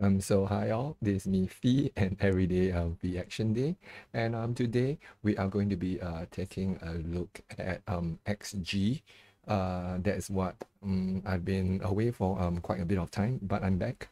Um, so hi all, this is me Fie and everyday uh, reaction day, and um today we are going to be uh taking a look at um XG. Uh, that is what um I've been away for um quite a bit of time, but I'm back.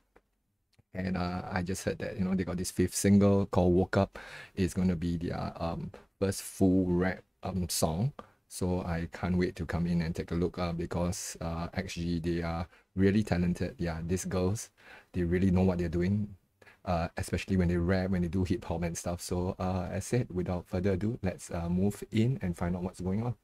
And uh, I just heard that you know they got this fifth single called "Woke Up." It's gonna be their um first full rap um song. So I can't wait to come in and take a look uh, because uh, XG they are really talented. Yeah, these girls they really know what they're doing, uh, especially when they rap, when they do hip hop and stuff. So, uh, as said, without further ado, let's uh, move in and find out what's going on.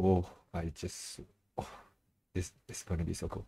Oh, I just, oh, this, is gonna be so cool.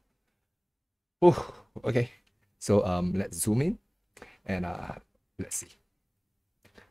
Oh, okay. So, um, let's zoom in and uh, let's see.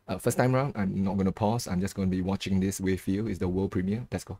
Uh, first time around, I'm not gonna pause. I'm just gonna be watching this with you. It's the world premiere. Let's go.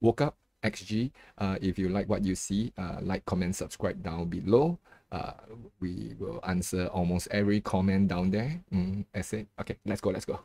Woke up XG. Uh, if you like what you see, uh, like, comment, subscribe down below. Uh, we will answer almost every comment down there. Mm, that's it. Okay, let's go, let's go.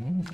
Mm.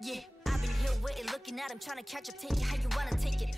Yeah, I've been here waiting, looking at him, trying to catch up, take it how you wanna take it.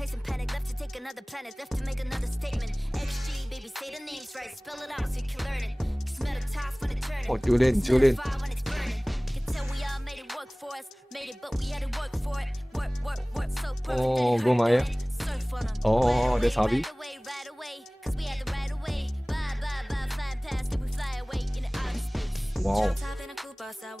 Left the place in panic, left to take another planet, left to make another statement. XG, baby, say the names right, spell it out so you can learn it. Smell the toss when it turning. Oh, Jurin, Jurin. Fire when it's burning. Can tell we all made it work for us, made it, but we had to work for it. Work, work, work, so perfect. Oh, go hurt Maya. done it. Surf on 'em. Oh, that's away, Harvey. Right away, right away, 'cause we had the right away. Bye, bye, bye, flying past it, we fly away in the outer space. Wow. Drop top in a coupe outside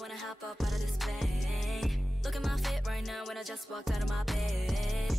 when I hop up out of this plane. Look at my fit right now when I just walked out of my bed.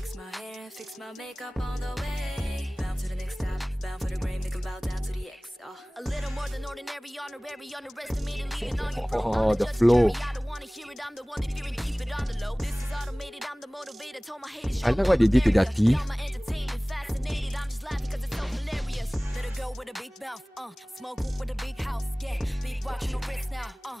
Fix my hair, fix my makeup on the way. Bound to the next stop, bound for the grave, make 'em bow down to the X. Oh. A little more than ordinary, honorary, underestimated, leaving on your Oh, the flow. I don't hear it, I'm the one that fear and keep it on the low. This is automated, I'm the motivator, told my haters. I like what they did to their teeth. I'm entertainment, fascinated, I'm just laughing 'cause it's so hilarious. Let her go with a big mouth, uh. Smoke with a big house, yeah. Big watch, no wrist now, uh.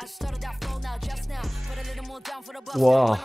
I started that flow now, just now. Put a little more down for the bus. Wow.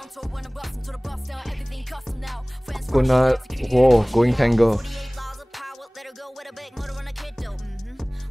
Now. Whoa, going tango. 48 laws of power, let her go with a big motor on a kid though.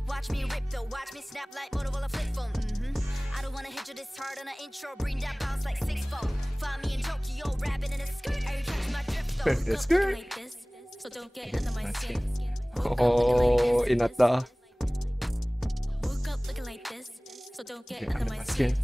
Watch me rip though, watch me snap like Motorola flip phone. I don't wanna hit you this hard on an intro, bring that bounce like six fold. Find me in Tokyo, rapping in a skirt. Are you catching my drift though? The skirt. like this, so don't get under my skin. Oh, Hinata. Woke up looking like this, so don't get Get under my skin.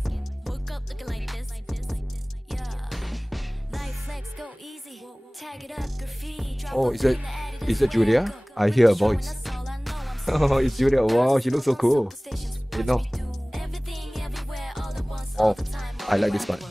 Oh, is it is as Juria? I hear a voice. Oh, it's Juria. Wow, she looks so cool. You know. Oh. I like this part.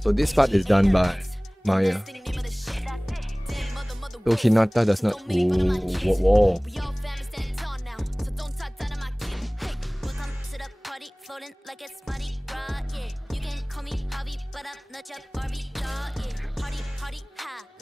So this part is done by Maya. So Hinata does not. Ooh, whoa, whoa.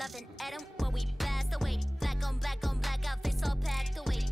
Ha, laughing at 'em when we blast away. Black on black on black, our face all packed away.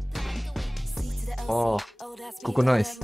Oh, Coco Nice.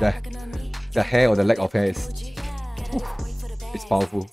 The, the hair or the lack of hair is it's powerful.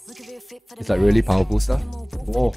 It's like really powerful stuff. Whoa. Woke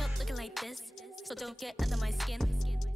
up looking like this, so don't get under my skin.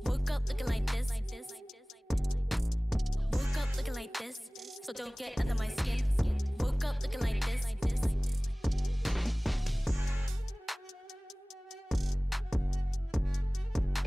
Woke up looking like this.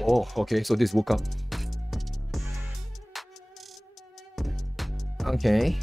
Oh, okay. So this woke up. Okay.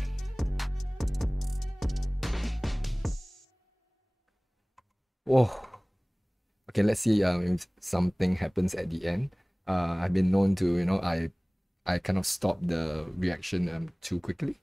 Whoa. Okay, let's see um, if something happens at the end. Uh, I've been known to, you know, I I kind of stop the reaction um, too quickly.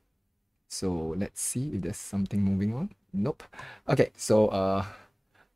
So let's see if there's something moving on. Nope. Okay, so uh,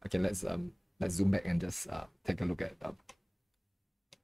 okay, let's um let's zoom back and just uh, take a look at um,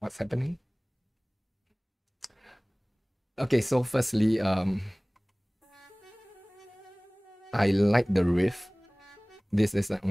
what's happening. Okay, so firstly, um, I like the riff. This is like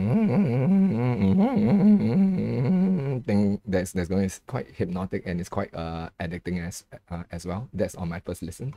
thing that's that's going is quite hypnotic and it's quite uh addicting as uh, as well. That's on my first listen.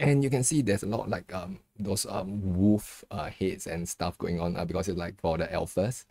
And you can see there's a lot like um those um wolf uh, heads and stuff going on uh, because it's like for the ALPHAZ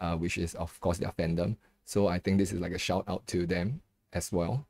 uh, which is of course their fandom. So i think this is like a shout out to them as well.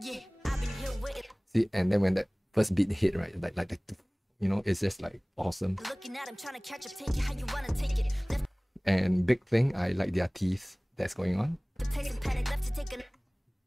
Yeah, I've been here with it. see and then when that first beat hit right like like the, you know it's just like awesome. Looking at him, trying to catch up, take it how you wanna take it. Left and big thing i like their teeth that's going on. to take some panic, left to take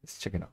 let's check it out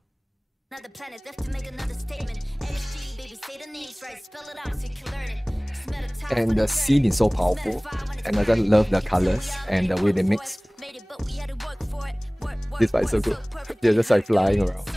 another planet, left to make another statement. XG, baby, say the names right, spell it out so you can learn it. Just met a time and the scene is so Just met a powerful fire when it's and i just love the colors and the way they mix for it. Made it, but we had to work for it. Work, work, This part is so cool. They're just, like, flying around.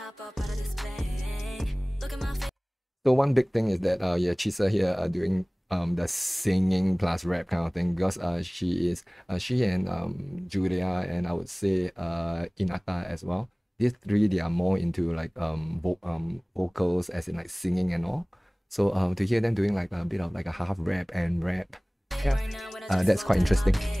So one big thing is that uh yeah Chisa here are doing um the singing plus rap kind of thing because uh she is uh she and um Juria and I would say uh Hinata as well. These three they are more into like um vo- um vocals as in like singing and all. So um to hear them doing like a bit of like a half rap and rap, yeah, Right now when I uh, just that's walked quite out of my interesting.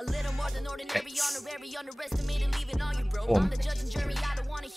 A little more than ordinary, honorary, underestimated, leaving all you broke. Oh. I'm the judge and jury, I don't wanna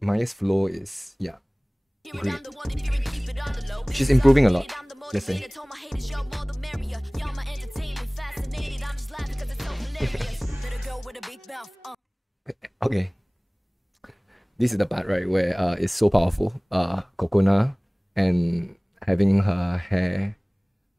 Maya's flow is yeah. Great. I'm the one that fear and keep it on the low. She's improving a lot, I'm the just saying. motivator, told my haters, y'all more the merrier. Y'all my entertainment, fascinated. I'm just laughing 'cause it's so hilarious. Little girl with a big mouth, uh. okay. This is the part right where uh it's so powerful. Uh Cocona and having her hair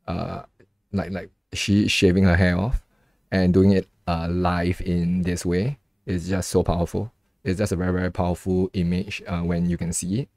uh like like she shaving her hair off and doing it uh live in this way is just so powerful. It's just a very very powerful image uh, when you can see it.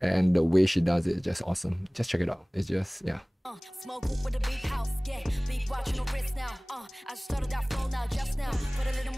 And the way she does it is just awesome. Just check it out. It's just yeah. Uh, smoke with a big house, yeah. Big watch on the wrist now. Uh, I just started that flow now, just now. Put a little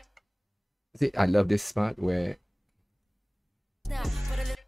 See, I love this part where now, put a little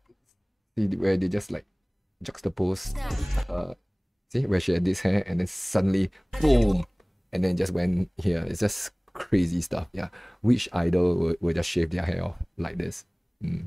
see where they just like juxtapose uh see where she had this hair and then suddenly boom and then just went here. It's just crazy stuff yeah. Which idol will, will just shave their hair off like this? Mm.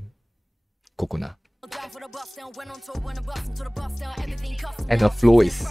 Custom and her flow is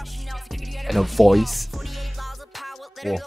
and her voice. 48 laws of power, let her Whoa.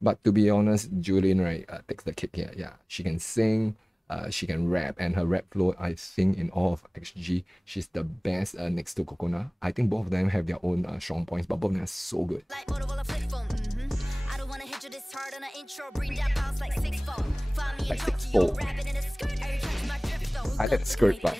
but to be honest Jurin right uh, takes the kick here yeah. She can sing uh, she can rap and her rap flow I think in all of XG she's the best uh, next to Cocona I think both of them have their own uh, strong points but both of them are so good Like Motorola flip phone. Mhm. I don't wanna hit you this hard on an intro, bring that bounce like six fold. Find me Like in six Tokyo, fold. rapping in a skirt, every catch my drift though. I like the skirt part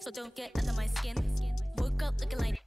So don't get under my skin. Woke up looking like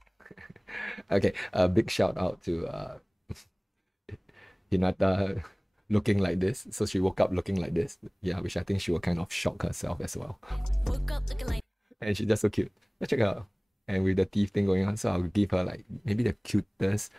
Okay, a big shout out to uh, Hinata looking like this. So she woke up looking like this. Yeah, which I think she will kind of shock herself as well. woke up looking like And she's just so cute. Let's check her out. And with the teeth thing going on, so I'll give her like maybe the cutest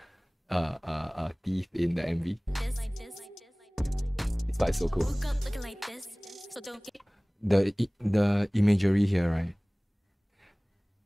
uh, uh, uh teeth in the MV. this, like this, like this, this. This part is so cool. Woke up looking like this. So don't get The the imagery here, right?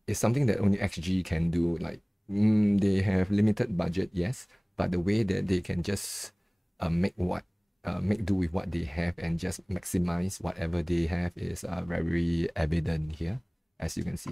Is something that only XG can do. Like mm, they have limited budget, yes, but the way that they can just uh, make what uh, make do with what they have and just maximize whatever they have is uh, very evident here, as you can see.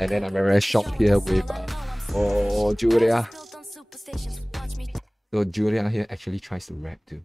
And then. I'm very shocked here with uh, oh Juria. Built on superstitions. Watch me So Juria here actually tries to rap too,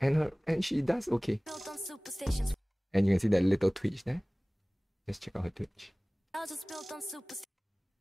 and her and she does okay. built on superstitions. And you can see that little twitch there. Just check out her twitch. I was just built on superstitions.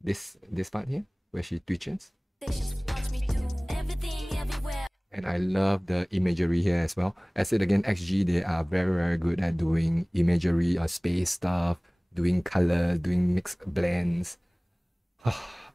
This this part here where she twitches. Watch me do everything everywhere. And I love the imagery here as well. As said again, XG they are very very good at doing imagery, or space stuff, doing color, doing mixed blends.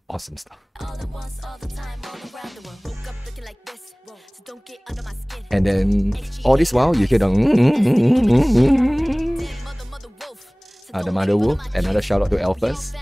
awesome stuff. All at once, all the time, all around the world. Woke up looking like this. So don't get under my skin. And then all this while you hear the Uh, the mother wolf. Another shout out to ALPHAZ.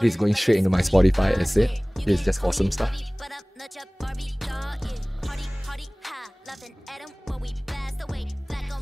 This is going straight into my Spotify, as it. This is just awesome stuff.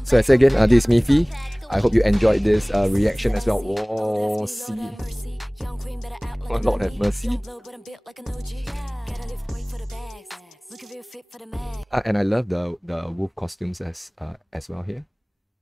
So I say again, uh, this is packed I hope you enjoyed this uh, reaction as well. Whoa, see. Oh, Lord have mercy. Don't blow, but I'm built like an OG. Gotta lift weight for the bags. Looking real fit for the mag. Uh, and I love the the wolf costumes as uh, as well here.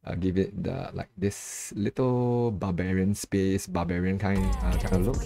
Uh, give it the like this little barbarian space, barbarian kind uh, kind of look.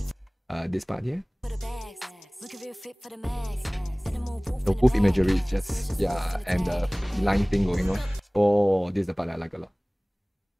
Uh, this part here, the bags. Looking real fit for the mag. And the more wolf the in the wolf bag. imagery is just yeah, and the line thing going on. Oh, this is the part I like a lot.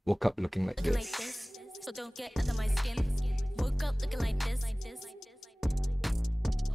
Woke up looking like Looking like this. this, so don't get under my skin. Woke up looking like this.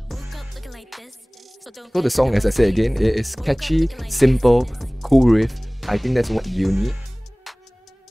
Woke up looking like this, so the song, as I say skin. again, it is catchy, simple, cool riff. I think that's what you need.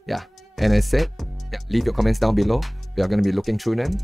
Yeah, and as I said, yeah, leave your comments down below. We are gonna be looking through them,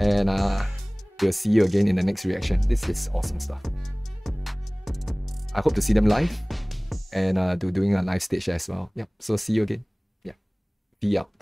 and uh, we'll see you again in the next reaction. This is awesome stuff. I hope to see them live, and uh, do doing a live stage as well. Yep. So see you again. Yeah. Be out.